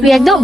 তুই একদম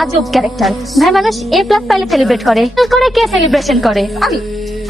আজব ক্যারেক্টার ভাই মানুষ এ প্লাস পাইলে সেলিব্রেট করে। করে কে সেলিব্রেশন করে? আমি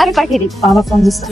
আমি পাঠিয়ে দিই। বাবা ফোন দিচ্ছে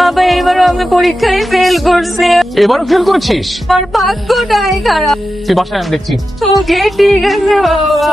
বাবা এবারও আমি পরীক্ষায় ফেল করছি। এবারও ফেল করেছিস? আমার ভাগ্যটাই খারাপ। তুই বাসায় আমি দেখছি। ওকে ঠিক আছে বাবা।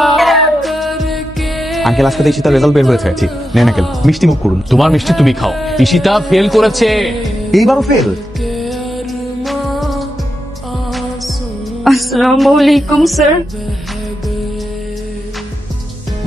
আঙ্কেল আজকে রেজাল্ট বের হয়েছে ঠিক। নেন আঙ্কেল মিষ্টি মুখ করুন। তোমার মিষ্টি তুমি খাও। ঈশিতা ফেল করেছে। এইবারও ফেল আসসালামু আলাইকুম স্যার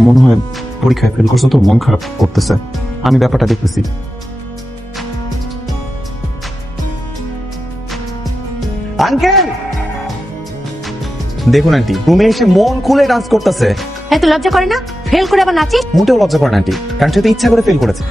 মনে হয় পরীক্ষায় ফেল করছ তো মন খারাপ করতেছে। আমি ব্যাপারটা দেখতেছি। আঙ্কেল! দেখুন আন্টি। রুমে এসে মন খুলে ডান্স করতেছে। হ্যাঁ তো লজ্জা করে না? ফেল করে আবার নাচিস? মোটেও লজ্জা করেন আন্টি। কারণ সে তো ইচ্ছা করে ফেল করেছে।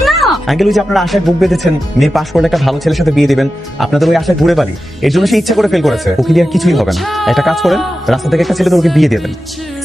না। আঙ্কেল ওই যে আপনারা আশায় বুক বেঁধেছেন মেয়ে পাশ করলে একটা ভালো ছেলের সাথে বিয়ে দিবেন আপনাদের ওই আশায় ঘুরে বাড়ি এর জন্য সে ইচ্ছা করে ফেল করেছে। ওকে দিয়ে আর কিছুই হবে না। একটা কাজ করেন রাস্তা থেকে একটা ছেলে ওকে বিয়ে দিয়ে দেন।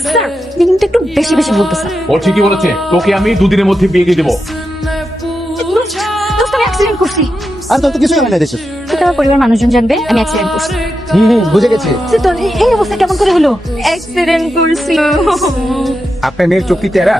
স্যার আপনি কিন্তু একটু বেশি বেশি বলতেছেন ও ঠিকই বলেছে। তোকে আমি দুদিনের মধ্যে বিয়ে দিয়ে দেবো। দোস্ত আমি অ্যাক্সিডেন্ট করছি। আর তোর তো কিছুই হয় না দেশে এটা আমার পরিবার মানুষজন জানবে আমি অ্যাক্সিডেন্ট করছি। হুম হুম, বুঝে গেছি। তো এই- অবস্থা কেমন করে হলো? অ্যাক্সিডেন্ট করছি আপনার মেয়ের চোখটি তেরা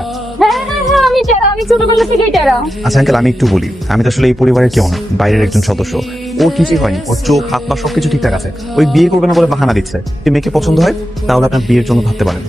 আমি টেরা আমি ছোটবেলা থেকেই টেরা আচ্ছা আঙ্কেল আমি একটু বলি। আমি তো আসলে এই পরিবারের কেউ না বাইরের একজন সদস্য। ওর কিছুই হয়নি। ওর চোখ হাত পা সবকিছু ঠিকঠাক আছে। ওই বিয়ে করবে না বলে বাহানা দিচ্ছে। যদি মেয়েকে পছন্দ হয় তাহলে আপনার বিয়ের জন্য ভাবতে পারেন।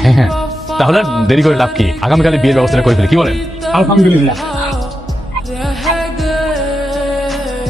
হ্যাঁ হ্যাঁ। তাহলে আর দেরি করে লাভ কি? আগামীকালে বিয়ের ব্যবস্থা করে ফেলি কি বলেন? আলহামদুলিল্লাহ।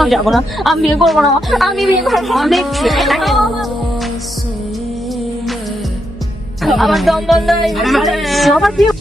আমি যাব না আমি বিয়ে করব না আমি বিয়ে করব। আমার দম বন্ধ সবার বিয়ে?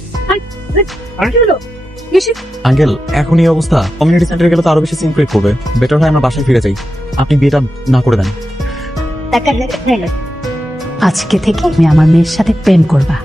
আঙ্কেল এখন এই অবস্থা। কমিউনিটি সেন্টারে গেলে তো আরও বেশি সিনক্রেট করবে। বেটার হয় আমরা বাসায় ফিরে যাই। আপনি বিয়েটা না করে দেন। আজকে থেকে তুমি আমার মেয়ের সাথে প্রেম করবা।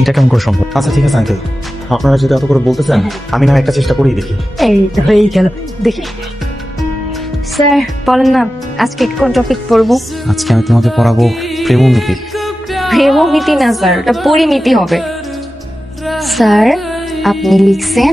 এটা কেমন করে সম্ভব? আচ্ছা ঠিক আছে আঙ্কেল আপনারা যদি এত করে বলতে চান আমি না একটা চেষ্টা করেই দেখি। এই হয়েই গেল। দেখি। স্যার বলেন না আজকে কোন টপিক পড়ব? আজকে আমি তোমাকে পড়াবো প্রেমনীতি প্রেমনীতি না স্যার এটা পরিমিতি হবে। স্যার আপনি লিখছেন?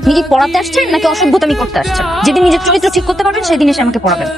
আপনি কি পড়াতে আসছেন নাকি অসভ্যতামি করতে আসছেন? যেদিন নিজের চরিত্র ঠিক করতে পারবেন সেদিন এসে আমাকে পড়াবেন।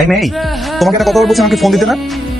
এই মেয়ে তোমাকে একটা কথা বলছি আমাকে ফোন দিতে না?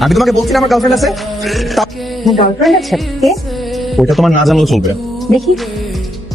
আমি তোমাকে বলছি না আমার গার্লফ্রেন্ড আছে? গার্লফ্রেন্ড আছে কে ওইটা তোমার না জানলেও চলবে। দেখি।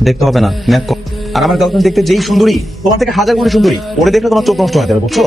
দেখতে হবে না ম্যাথ কর। আর আমার গার্লফ্রেন্ড দেখতে যেই সুন্দরী তোমার থেকে হাজার গুণে সুন্দরী ওরে দেখলে তোমার চোখ নষ্ট হয়ে যাবে বুঝছ?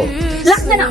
লাগবে না।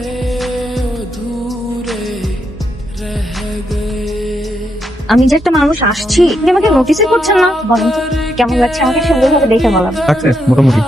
আমি যে একটা মানুষ আসছি আপনি আমাকে নোটিসই করছেন না। বলেন তো, কেমন লাগছে? আমাকে সুন্দরভাবে দেখে বলাম আচ্ছা মোটামুটি।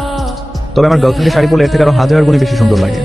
তবে আমার গার্লফ্রেন্ডের শাড়ি পরলে এর থেকে আরও হাজার গুণে বেশি সুন্দর লাগে।